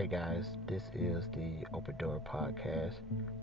Hey guys, this is the Open Door Podcast.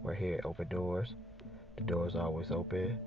We're here at Open Doors. The door is always open,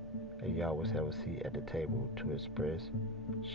and you always have a seat at the table to express,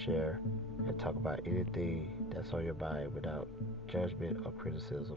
share, and talk about anything that's on your mind without judgment or criticism.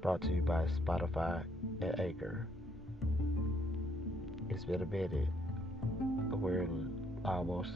Brought to you by Spotify and Anchor. It's been a minute. We're almost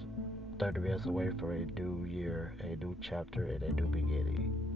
30 minutes away from a new year, a new chapter, and a new beginning.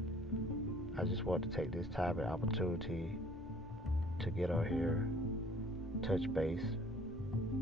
I just want to take this time and opportunity to get on here, touch base,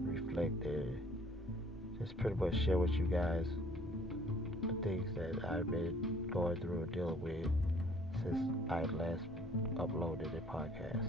reflect, and just pretty much share with you guys the things that I've been going through and dealing with since I last uploaded a podcast.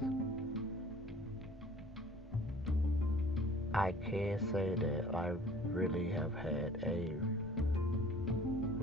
I can say that I really have had a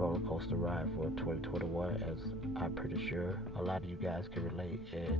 roller coaster ride for 2021 as I'm pretty sure a lot of you guys can relate and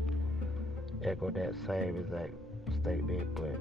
echo that same exact statement. But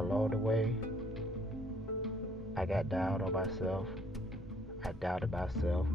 along the way, I got down on myself. I doubted myself.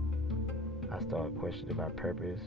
I started questioning my purpose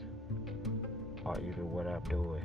or even what I'm doing.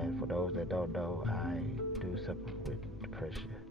And for those that don't know, I do suffer with depression.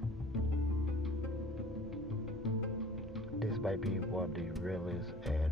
This might be one of the realest and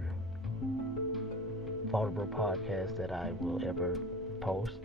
vulnerable podcasts that I will ever post.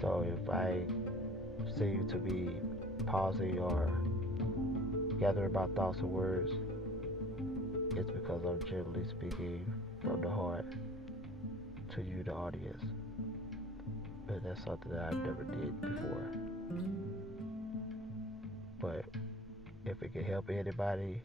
So if I seem to be pausing or gathering my thoughts and words, it's because I'm generally speaking from the heart to you, the audience. But that's something that I've never did before. But if it can help anybody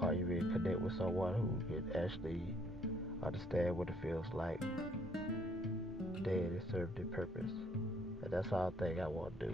or even connect with someone who can actually understand what it feels like, then it served its purpose. And that's all I think I want to do.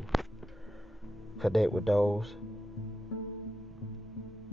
Connect with those,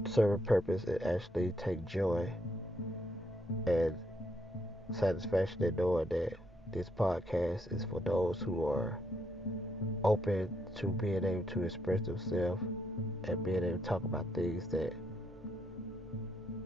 serve a purpose, and actually take joy and satisfaction in knowing that this podcast is for those who are open to being able to express themselves and being able to talk about things that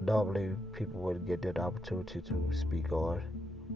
normally people wouldn't get that opportunity to speak on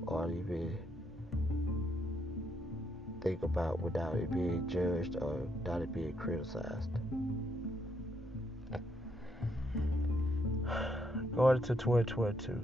or even think about without it being judged or without it being criticized. Going into 2022,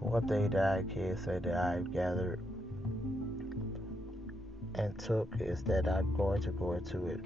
one thing that I can say that I've gathered and took is that I'm going to go into it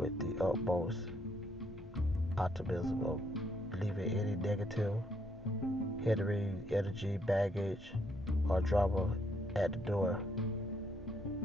with the utmost optimism of leaving any negative, hindering energy, baggage, or drama at the door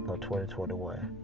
of 2021.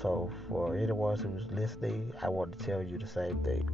So, for anyone who's listening, I want to tell you the same thing.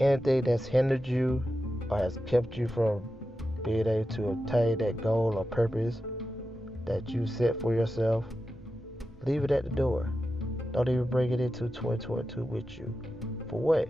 Anything that's hindered you or has kept you from being able to obtain that goal or purpose that you set for yourself, leave it at the door. Don't even bring it into 2022 with you. For what?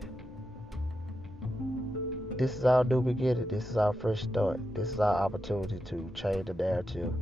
This is our new beginning. This is our fresh start. This is our opportunity to change the narrative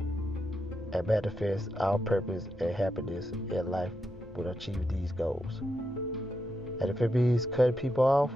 and manifest our purpose and happiness in life will achieve these goals. And if it means cutting people off,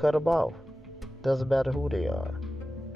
cut them off. Doesn't matter who they are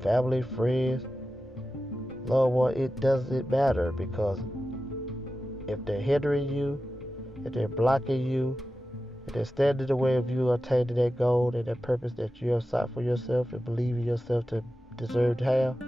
family, friends, loved one, it doesn't matter because if they're hindering you, if they're blocking you, if they're standing in the way of you attaining that goal and that purpose that you have sought for yourself and believe in yourself to deserve to have,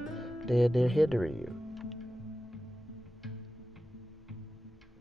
then they're hindering you.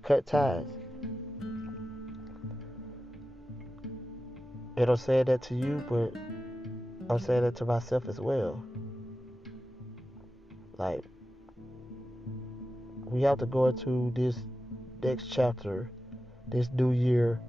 Cut ties. And I'm saying that to you, but I'm saying that to myself as well. Like, we have to go into this next chapter, this new year,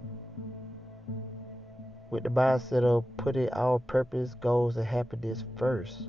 with the mindset of putting our purpose, goals, and happiness first.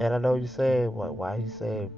And I know you're saying, what? Why he saying,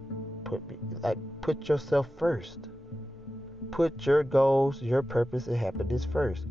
put me like put yourself first. Put your goals, your purpose, and happiness first.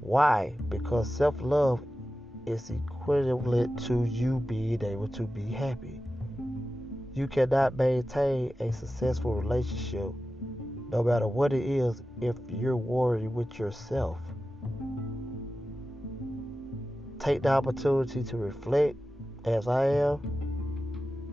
Why? Because self love is equivalent to you being able to be happy. You cannot maintain a successful relationship no matter what it is, if you're worried with yourself, take the opportunity to reflect as I am,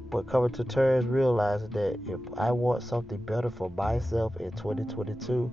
but coming to terms realizing that if I want something better for myself in 2022,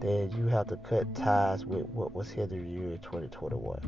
then you have to cut ties with what was hindering you in 2021.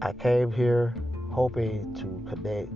I came here hoping to connect,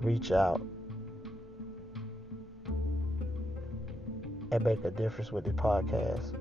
reach out, and make a difference with the podcast.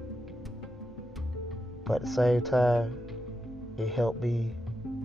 But at the same time, it helped me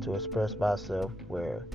to express myself where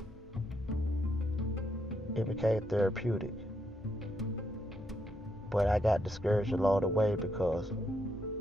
it became therapeutic. But I got discouraged along the way because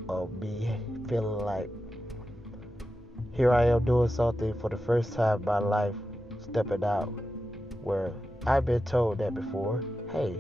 of me feeling like here I am doing something for the first time in my life, stepping out where I've been told that before. Hey,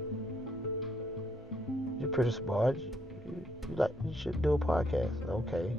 you're pretty smart. You, you like you should do a podcast. Okay.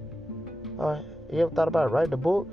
All right. You ever thought about writing a book?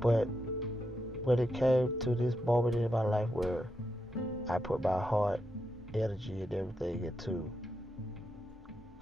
But when it came to this moment in my life where I put my heart, energy, and everything into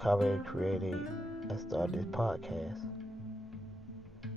coming, and creating, and started this podcast,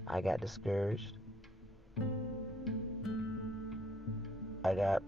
I got discouraged. I got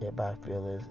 in my feelings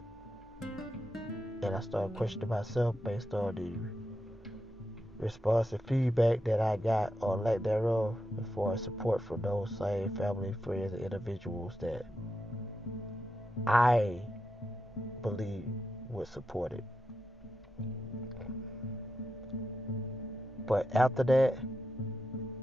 and I started questioning myself based on the response and feedback that I got or lack thereof for support from those same family, friends, and individuals that I believe would support it. But after that,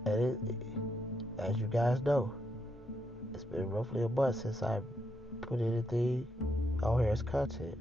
it, as you guys know, it's been roughly a month since I put anything on here as content.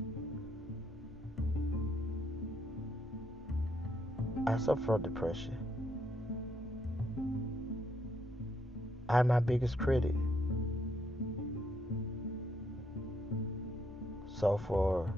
I suffer from depression. I'm my biggest critic. So, for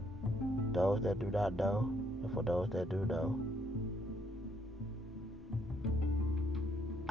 those that do not know, and for those that do know,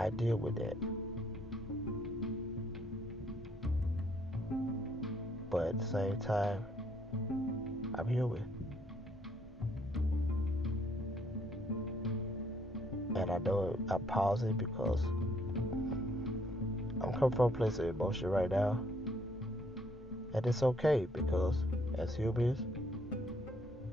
I deal with that. But at the same time, I'm human. and I know I'm pausing because I'm coming from a place of emotion right now. And it's okay because as humans,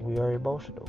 we are emotional.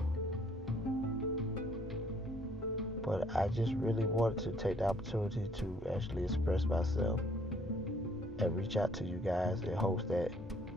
But I just really wanted to take the opportunity to actually express myself and reach out to you guys in hopes that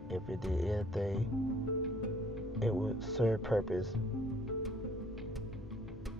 if it did anything, it would serve purpose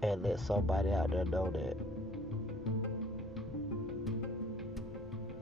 and let somebody out there know that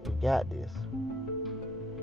we got this.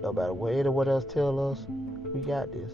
No matter what anyone else tell us, we got this.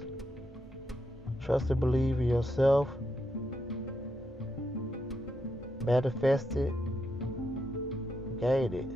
Trust and believe in yourself. Manifest it. Gain it.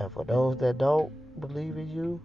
And for those that don't believe in you,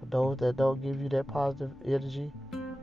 for those that don't give you that positive energy,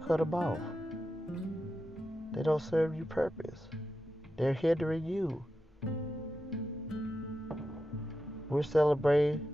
cut them off. They don't serve you purpose. They're hindering you. We're celebrating,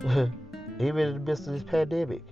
even in the midst of this pandemic.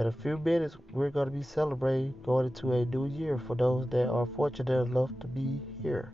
In a few minutes, we're going to be celebrating going into a new year for those that are fortunate enough to be here.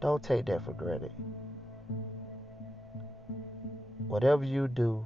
Don't take that for granted. Whatever you do,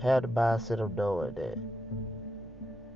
have the mindset of knowing that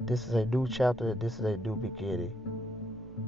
this is a new chapter, this is a new beginning.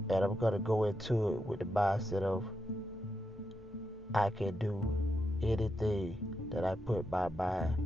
And I'm going to go into it with the mindset of I can do anything that I put my mind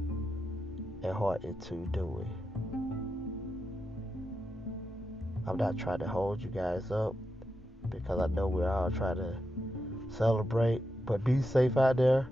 and heart into doing. I'm not trying to hold you guys up because I know we're all trying to celebrate, but be safe out there.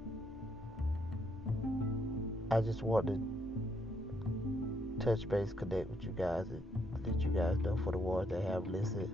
I just want to touch base, connect with you guys, and let you guys know for the ones that have listened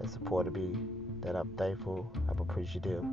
and supported me that I'm thankful, I'm appreciative,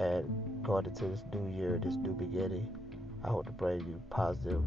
and going into this new year, this new beginning, I hope to bring you positive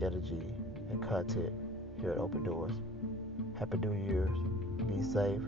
energy and content here at Open Doors. Happy New Year's. Be safe.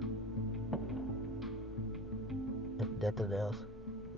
If nothing else,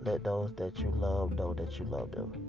let those that you love know that you love them.